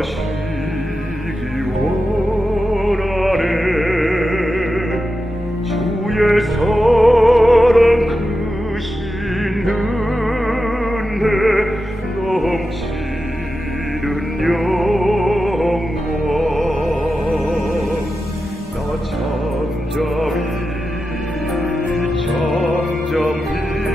Ashigi wo. Oh.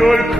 your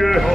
que